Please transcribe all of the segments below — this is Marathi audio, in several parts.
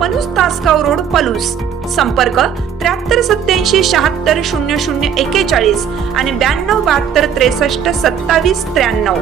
पलूस तासगाव रोड पलूस. संपर्क त्र्याहत्तर सत्याऐंशी शहात्तर शून्य शून्य एकेचाळीस आणि ब्याण्णव बहात्तर त्रेसष्ट सत्तावीस त्र्याण्णव.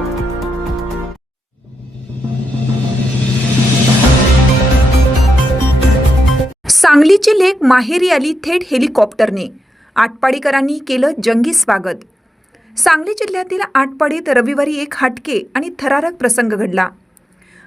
सांगलीची लेक माहेरी आली थेट हेलिकॉप्टरने. आटपाडीकरांनी केलं जंगी स्वागत. सांगली जिल्ह्यातील आटपाडीत रविवारी एक हटके आणि थरारक प्रसंग घडला.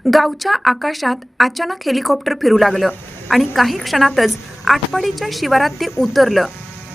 गावच्या आकाशात अचानक हेलिकॉप्टर फिरू लागलं आणि काही क्षणातच आटपाडीच्या शिवारात ते उतरलं.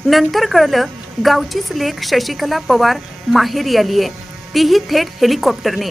नंतर कळलं गावचीच लेख शशिकला पवार माहेरी आली आहे. तीही थेट हेलिकॉप्टरने.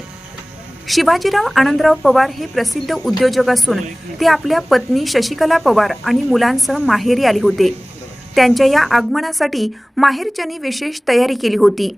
शिवाजीराव आनंदराव पवार हे प्रसिद्ध उद्योजक असून ते आपल्या पत्नी शशिकला पवार आणि मुलांसह माहेरी आले होते. त्यांच्या या आगमनासाठी माहेरच्यांनी विशेष तयारी केली होती.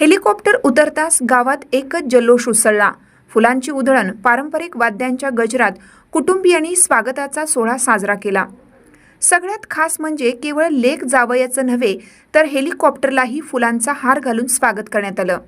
हेलिकॉप्टर उतरताच गावात एकच जल्लोष उसळला. फुलांची उधळण पारंपरिक वाद्यांच्या गजरात कुटुंबियांनी स्वागताचा सोहळा साजरा केला. सगळ्यात खास म्हणजे केवळ लेक जावयाचं नव्हे तर हेलिकॉप्टरलाही फुलांचा हार घालून स्वागत करण्यात आलं.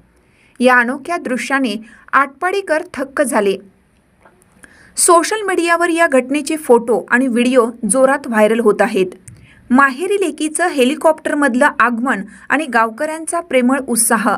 या अनोख्या दृश्याने आटपाडीकर थक्क झाले. सोशल मीडियावर या घटनेचे फोटो आणि व्हिडिओ जोरात व्हायरल होत आहेत. माहेरी लेकीचं हेलिकॉप्टरमधलं आगमन आणि गावकऱ्यांचा प्रेमळ उत्साह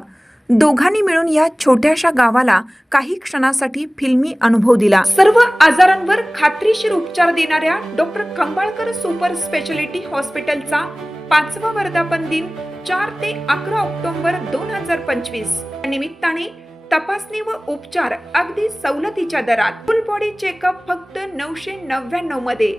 दोघांनी मिळून या छोट्याशा गावाला काही क्षणासाठी फिल्मी अनुभव दिला. सर्व आजारांवर खात्रीशीर उपचार देणाऱ्या डॉक्टर खंबाळकर सुपर स्पेशालिटी हॉस्पिटलचा पाचवा वर्धापन दिन चार ते अकरा ऑक्टोबर दोन हजार पंचवीस. निमित्ताने तपासणी व उपचार अगदी सवलतीच्या दरात. फुल बॉडी चेकअप फक्त नऊशे नव्याण्णवमध्ये.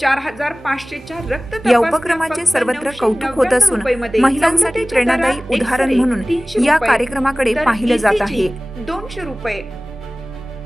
चार हजार पाचशेच्या रक्त या उपक्रमाचे सर्वत्र 999 कौतुक होत असून. महिलांसाठी प्रेरणादायी उदाहरण म्हणून 300 या. कार्यक्रमाकडे पाहिलं जात आहे दोनशे रुपये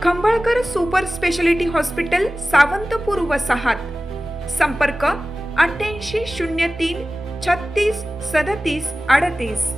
Khambalkar super speciality hospital Sawantpur वसाहत संपर्क अठ्ठ्याऐंशी शून्य तीन छत्तीस सदतीस अडतीस